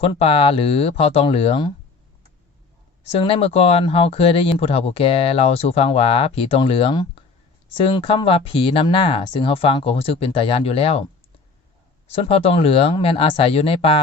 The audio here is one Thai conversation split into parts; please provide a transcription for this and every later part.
คนป่าหรือเผ่าตองเหลือง ซึ่งในเมื่อก่อนเฮาเคยได้ยินผู้เฒ่าผู้แก่เล่าสู่ฟังว่าผีตองเหลือง ซึ่งคำว่าผีนำหน้า ซึ่งเฮาฟังก็รู้สึกเป็นตายานอยู่แล้ว ส่วนเผ่าตองเหลืองแม่นอาศัยอยู่ในป่า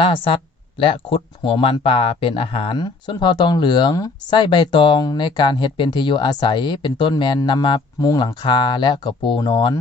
ล่าสัตว์และขุดหัวมันป่าเป็นอาหาร ส่วนเผ่าตองเหลืองใช้ใบตองในการเฮ็ดเป็นที่อยู่อาศัย เป็นต้นแมนนำมามุงหลังคาและก็ปูนอน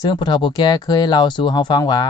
ซึ่งผู้เฒ่าผู้แก่เคยเล่าสู่เฮาฟังว่า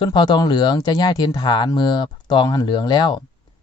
ส่วนเผ่าตองเหลืองจะย้ายถิ่นฐานเมื่อตองหันเหลืองแล้ว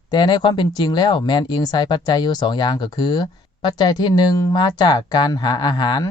แต่ในความเป็นจริงแล้วแมนอิงใส่ปัจจัยอยู่2ออย่างก็คือ ปัจจัยที่ 1 มาจากการหาอาหาร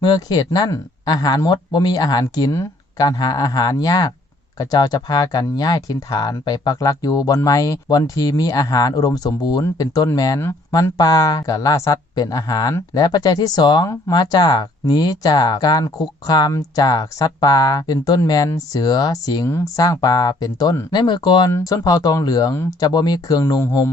เมื่อเขตนั้นอาหารหมดบ่มีอาหารกิน การหาอาหารยาก กระเจ้าจะพากันย้ายถิ่นฐานไปปักหลักอยู่บอนใหม่บอนทีมีอาหารอุดมสมบูรณ์เป็นต้นแมนมันปลากับล่าสัตว์เป็นอาหาร และปัจจัยที่ 2 มาจากหนีจากการคุกคามจากสัตว์ป่าเป็นต้นแมนเสือสิงสร้างป่าเป็นต้น ในเมื่อก่อนชนเผ่าตองเหลืองจะบ่มีเครื่องนุงห่ม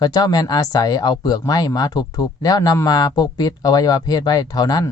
พระเจ้าแมนอาศัยเอาเปลือกไม้มาทุบๆแล้วนำมาปกปิดอวัยวะเพศไว้เท่านั้น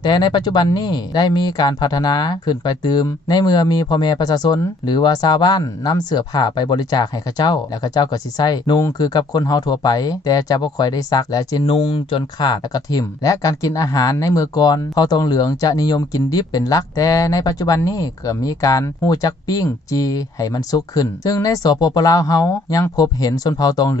แต่ในปัจจุบันนี้ได้มีการพัฒนาขึ้นไปตืม ในเมื่อมีพ่อแม่ประชาชนหรือว่าชาวบ้านนำเสื้อผ้าไปบริจาคให้เขาเจ้า และเขาเจ้าก็สิใช้นุงคือกับคนเฮาทั่วไป แต่จะบ่ค่อยได้ซักและจินุงจนขาดและก็ทิ่ม และการกินอาหารในเมื่อก่อนเผาตองเหลืองจะนิยมกินดิบเป็นหลัก แต่ในปัจจุบันนี้ก็มีการฮู้จักปิ้งจีให้มันสุกขึ้น ซึ่งในสปปลาวเฮายังพบเห็นชนเผ่าตองเห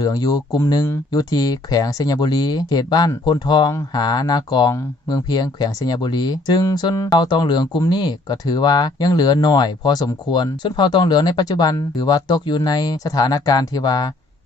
ลืองอยู่กลุ่มหนึ่งอยู่ที่แขวงสัญบุรีเขตบ้านพลทอง หานากอง เมืองเพียงแขวงสัญญบุรี ซึ่งชนเผ่าตองเหลืองกลุ่มนี้ก็ถือว่ายังเหลือหน้อยพอสมควรชนเผ่าตองเหลืองในปัจจุบันถือว่าตกอยู่ในสถานการณ์ที่ว่า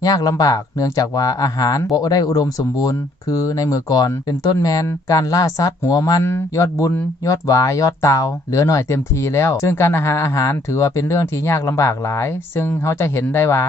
ยากลำบากเนื่องจากว่าอาหารบ่ได้อุดมสมบูรณ์ คือในเมื่อก่อนเป็นต้นแมน การล่าสัตว์หัวมัน ยอดบุญ ยอดหวายยอดเตาเหลือหน้อยเต็มทีแล้ว ซึ่งการอาหารอาหารถือว่าเป็นเรื่องที่ยากลำบากหลาย ซึ่งเฮาจะเห็นได้ว่า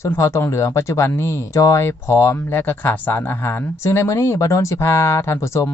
ชนเผ่าตองเหลืองปัจจุบันนี้จอยผอมและก็ขาดสารอาหาร ซึ่งในมื้อนี้บดนสิพาท่านผู้ชม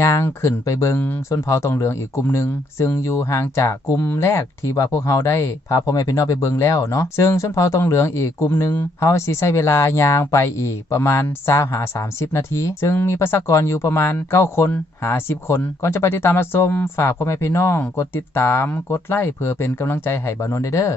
ย่างขึ้นไปเบิงชนเผาตองเหลืองอีกกลุ่มหนึ่งซึ่งอยู่ห่างจากกลุ่มแรกที่ว่าพวกเฮาได้พาพ่อแม่พี่น้องไปเบิงแล้วเนาะซึ่งชนเผาตองเหลืองอีกกลุ่มหนึ่งเฮาสิใช้เวลาย่างไปอีกประมาณ20หา30 นาที ซึ่งมีประชากรอยู่ประมาณ 9 คนหา 10 คน ก่อนจะไปติดตามรับชมฝากพ่อแม่พี่น้อง กดติดตามกดไลค์เพื่อเป็นกำลังใจให้บานนเด้อ